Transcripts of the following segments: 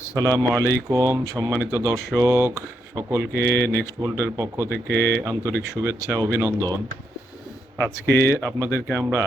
আসসালামু আলাইকুম, সম্মানিত দর্শক, সকলকে নেক্সট ভোল্টের পক্ষ থেকে আন্তরিক শুভেচ্ছা, অভিনন্দন। আজকে আপনাদেরকে আমরা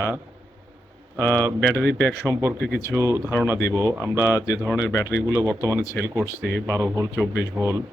ব্যাটারি প্যাক সম্পর্কে কিছু ধারণা দিব। আমরা যে ধরনের ব্যাটারিগুলো বর্তমানে সেল করছি, বারো ভোল্ট চব্বিশ ভোল্ট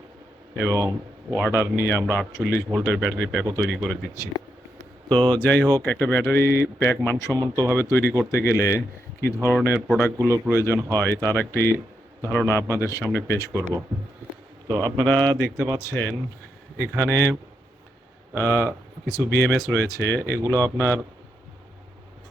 এবং অর্ডার নিয়ে আমরা আটচল্লিশ ভোল্টের ব্যাটারি প্যাকও তৈরি করে দিচ্ছি। তো যাই হোক, একটা ব্যাটারি প্যাক মানসম্মতভাবে তৈরি করতে গেলে কি ধরনের প্রোডাক্টগুলো প্রয়োজন হয়, তার একটি ধারণা আপনাদের সামনে পেশ করব। তো আপনারা দেখতে পাচ্ছেন, এখানে কিছু বিএমএস রয়েছে। এগুলো আপনার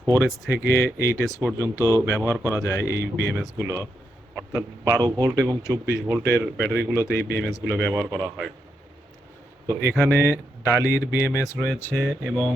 ফোর এস থেকে এইট এস পর্যন্ত ব্যবহার করা যায় এই বিএমএসগুলো অর্থাৎ বারো ভোল্ট এবং চব্বিশ ভোল্টের ব্যাটারিগুলোতে এই বিএমএসগুলো ব্যবহার করা হয়। তো এখানে ডালির বিএমএস রয়েছে এবং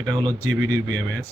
এটা হলো জিবিডির বিএমএস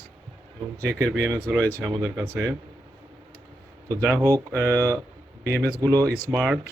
এবং জেকের বিএমএস রয়েছে আমাদের কাছে। তো যা হোক বিএমএসগুলো স্মার্ট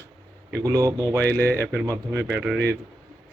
এগুলো মোবাইলে অ্যাপের মাধ্যমে ব্যাটারির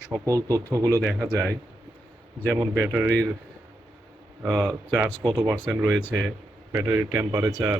সকল তথ্যগুলো দেখা যায়। যেমন ব্যাটারির চার্জ কত পার্সেন্ট রয়েছে, ব্যাটারির টেম্পারেচার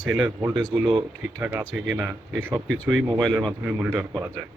সেলের ভোল্টেজগুলো ঠিকঠাক আছে কিনা, এই সব কিছুই মোবাইলের মাধ্যমে মনিটর করা যায়।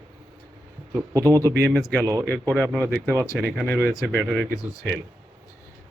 তো প্রথমত বিএমএস গেল, এরপরে আপনারা দেখতে পাচ্ছেন এখানে রয়েছে ব্যাটারির কিছু সেল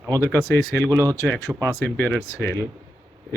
আমাদের কাছে এই সেলগুলো হচ্ছে একশো পাঁচ এম্পিয়ারের সেল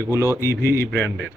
এগুলো ইভি ই ব্র্যান্ডের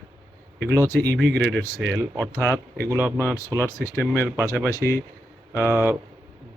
এগুলো হচ্ছে ইভি গ্রেডের সেল অর্থাৎ এগুলো আপনার সোলার সিস্টেমের পাশাপাশি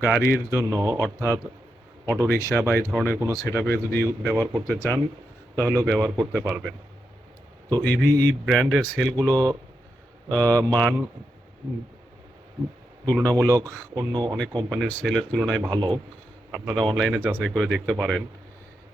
গাড়ির জন্য, অর্থাৎ অটোরিকশা বা এই ধরনের কোনো সেট যদি ব্যবহার করতে চান, তাহলেও ব্যবহার করতে পারবেন। তো ইভি ই ব্র্যান্ডের সেলগুলো মান তুলনামূলক অন্য অনেক কোম্পানির সেলের তুলনায় ভালো। আপনারা অনলাইনে যাচাই করে দেখতে পারেন।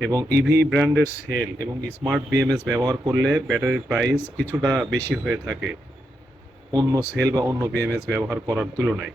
এবং ইভি ব্র্যান্ডের সেল এবং স্মার্ট বিএমএস ব্যবহার করলে ব্যাটারির প্রাইস কিছুটা বেশি হয়ে থাকে অন্য সেল বা অন্য বিএমএস ব্যবহার করার তুলনায়।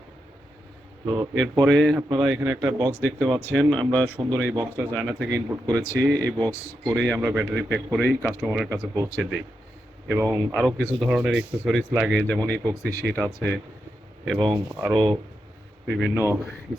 তো এরপরে আপনারা এখানে একটা বক্স দেখতে পাচ্ছেন। আমরা সুন্দর এই বক্সটা চায়না থেকে ইনপুট করেছি। এই বক্স করেই আমরা ব্যাটারি প্যাক করেই কাস্টমারের কাছে পৌঁছে দিই। এবং আরও কিছু ধরনের এক্সেসরিজ লাগে, যেমন ইপক্সি শিট আছে এবং আরও বিভিন্ন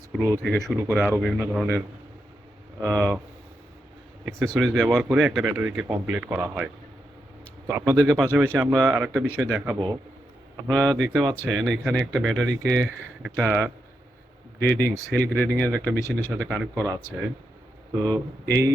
স্ক্রু থেকে শুরু করে আরও বিভিন্ন ধরনের এক্সেসরিজ ব্যবহার করে একটা ব্যাটারিকে কমপ্লিট করা হয়। তো আপনাদেরকে পাশাপাশি আমরা আরেকটা বিষয় দেখাবো। আপনারা দেখতে পাচ্ছেন এখানে একটা ব্যাটারিকে একটা গ্রেডিং সেল গ্রেডিং এর একটা মেশিনের সাথে কানেক্ট করা আছে। তো এই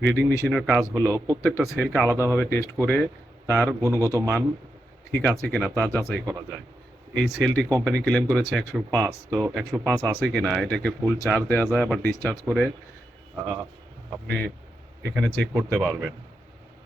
গ্রেডিং মেশিনের কাজ হলো প্রত্যেকটা সেলকে আলাদাভাবে টেস্ট করে তার গুণগত মান ঠিক আছে কিনা তা যাচাই করা যায়। এই সেলটি কোম্পানি ক্লেম করেছে একশো পাঁচ। তো একশো পাঁচ আছে কিনা? এটাকে ফুল চার্জ দেওয়া যায় আবার ডিসচার্জ করে আপনি এখানে চেক করতে পারবেন।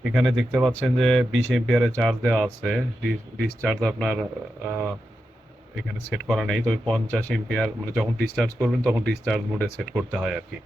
এখানে দেখতে পাচ্ছেন যে বিশ এম্পিয়ারের চার্জ দেওয়া আছে। ডিসচার্জ আপনার এখানে সেট করা নেই। তবে পঞ্চাশ এম্পিয়ার মানে যখন ডিসচার্জ করবেন তখন ডিসচার্জ মোডে সেট করতে হয় আর কি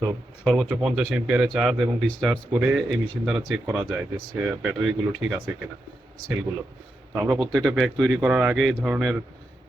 তো সর্বোচ্চ পঞ্চাশ এম্পিয়ারের চার্জ এবং ডিসচার্জ করে এই মেশিন দ্বারা চেক করা যায় যে ব্যাটারিগুলো ঠিক আছে কিনা, সেলগুলো। তো আমরা প্রত্যেকটা ব্যাগ তৈরি করার আগে এই ধরনের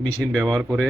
মেশিন ব্যবহার করে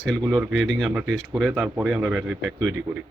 সেলগুলোর গ্রেডিং আমরা টেস্ট করে তারপরে আমরা ব্যাটারি প্যাক তৈরি করি।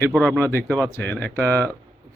এরপর আপনারা দেখতে পাচ্ছেন একটা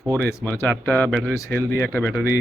ফোর এস মানে চারটা ব্যাটারি সেল দিয়ে একটা ব্যাটারি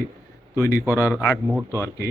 তৈরি করার আগ মুহূর্ত আর কি।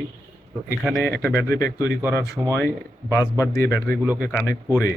তো এখানে একটা ব্যাটারি প্যাক তৈরি করার সময় বাসবার দিয়ে ব্যাটারিগুলোকে কানেক্ট করে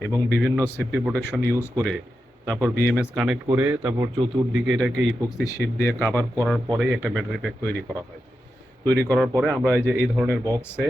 এবং বিভিন্ন সেফটি প্রোটেকশন ইউজ করে তারপর বিএমএস কানেক্ট করে তারপর চতুর্দিকে এটাকে ইপক্সি শিট দিয়ে কাভার করার পরেই একটা ব্যাটারি প্যাক তৈরি করা হয়। তৈরি করার পরে আমরা এই যে, এই ধরনের বক্সে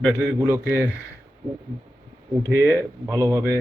ব্যাটারিগুলোকে উঠিয়ে ভালোভাবে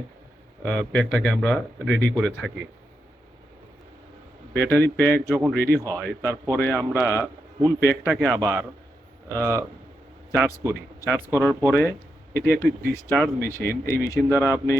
প্যাকটাকে আমরা রেডি করে থাকি। ব্যাটারি প্যাক যখন রেডি হয়, তারপরে আমরা ফুল প্যাকটাকে আবার চার্জ করি। চার্জ করার পরে এটি একটি ডিসচার্জ মেশিন এই মেশিন দ্বারা আপনি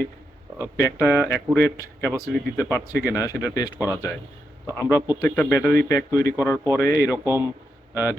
প্যাকটা অ্যাকুরেট ক্যাপাসিটি দিতে পারছে কিনা সেটা টেস্ট করা যায়। তো আমরা প্রত্যেকটা ব্যাটারি প্যাক তৈরি করার পরে এরকম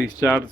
ডিসচার্জ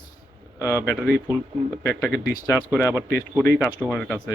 ব্যাটারি ফুল প্যাকটাকে ডিসচার্জ করে আবার টেস্ট করেই কাস্টমারের কাছে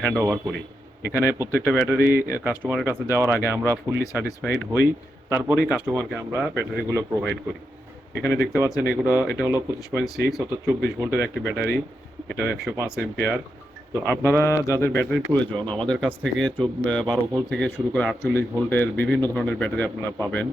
হ্যান্ড ওভার করি। এখানে প্রত্যেকটা ব্যাটারি কাস্টমারের কাছে যাওয়ার আগে আমরা ফুললি স্যাটিসফাইড হই, তারপরেই কাস্টমারকে আমরা ব্যাটারিগুলো প্রোভাইড করি। এখানে দেখতে পাচ্ছেন এগুলো, এটা হলো পঁচিশ পয়েন্ট সিক্স অর্থাৎ চব্বিশ ভোল্টের একটি ব্যাটারি এটা একশো পাঁচ এম্পিয়ার তো আপনারা যাদের ব্যাটারি প্রয়োজন, আমাদের কাছ থেকে বারো ভোল্ট থেকে শুরু করে আটচল্লিশ ভোল্টের বিভিন্ন ধরনের ব্যাটারি আপনারা পাবেন।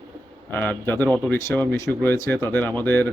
আর যাদের অটো রিক্সা বা মিশুক রয়েছে, তাদের আমাদের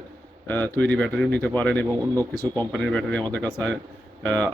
তৈরি ব্যাটারিও নিতে পারেন এবং অন্য কিছু কোম্পানির ব্যাটারি আমাদের কাছে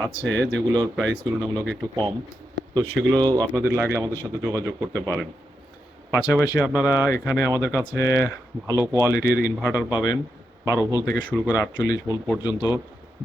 আছে, যেগুলোর প্রাইস তুলনামূলক একটু কম। তো সেগুলো আপনাদের লাগলে আমাদের সাথে যোগাযোগ করতে পারেন। পাশাপাশি আপনারা এখানে আমাদের কাছে ভালো কোয়ালিটির ইনভার্টার পাবেন, বারো ভোল্ট থেকে শুরু করে আটচল্লিশ ভোল্ট পর্যন্ত,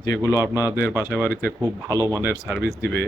যেগুলো আপনাদের বাসা বাড়িতে খুব ভালো মানের সার্ভিস দিবে।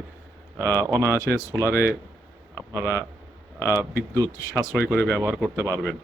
অনায়াসে সোলারে আপনারা বিদ্যুৎ সাশ্রয় করে ব্যবহার করতে পারবেন।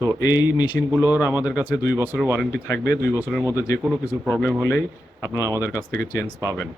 তো এই মেশিনগুলোর আমাদের কাছে দুই বছরের ওয়ারেন্টি থাকবে। দুই বছরের মধ্যে যে কোনো কিছু প্রবলেম হলেই আপনারা আমাদের কাছ থেকে চেঞ্জ পাবেন।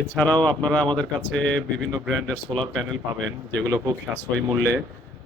এছাড়াও আপনারা আমাদের কাছে বিভিন্ন ব্র্যান্ডের সোলার প্যানেল পাবেন, যেগুলো খুব সাশ্রয়ী মূল্যে।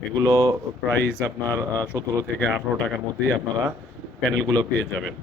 এগুলো প্রাইস আপনার সতেরো থেকে আঠারো টাকার মধ্যেই আপনারা প্যানেলগুলো পেয়ে যাবেন।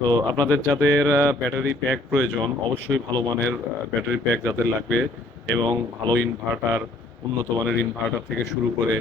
তো আপনাদের যাদের ব্যাটারি প্যাক প্রয়োজন, অবশ্যই ভালো মানের ব্যাটারি প্যাক যাদের লাগবে এবং ভালো ইনভার্টার, উন্নত মানের ইনভার্টার থেকে শুরু করে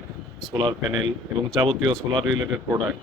সোলার প্যানেল এবং যাবতীয় সোলার রিলেটেড প্রোডাক্ট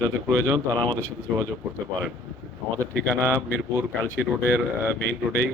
যাদের প্রয়োজন, তারা আমাদের সাথে যোগাযোগ করতে পারেন। আমাদের ঠিকানা মিরপুর কালশি রোডের মেইন রোডেই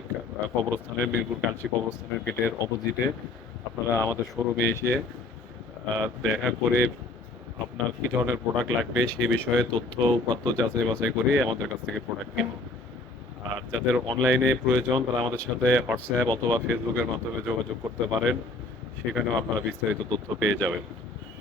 কবরস্থানের মিরপুর কালশি কবরস্থানের গেটের অপোজিটে আপনারা আমাদের শোরুমে এসে দেখা করে আপনার কী ধরনের প্রোডাক্ট লাগবে সেই বিষয়ে তথ্য, উপাত্ত যাচাই বাছাই করে আমাদের কাছ থেকে প্রোডাক্ট কিনুন। আর যাদের অনলাইনে প্রয়োজন, তারা আমাদের সাথে হোয়াটসঅ্যাপ অথবা ফেসবুকের মাধ্যমে যোগাযোগ করতে পারেন। সেখানেও আপনারা বিস্তারিত তথ্য পেয়ে যাবেন।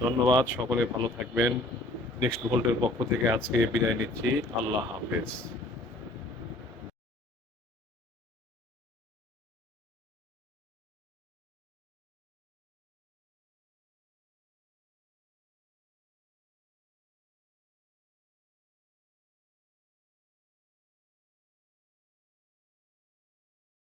ধন্যবাদ, সকলে ভালো থাকবেন। নেক্সট ভোল্টের পক্ষ থেকে আজকে বিদায় নিচ্ছি। আল্লাহ হাফেজ।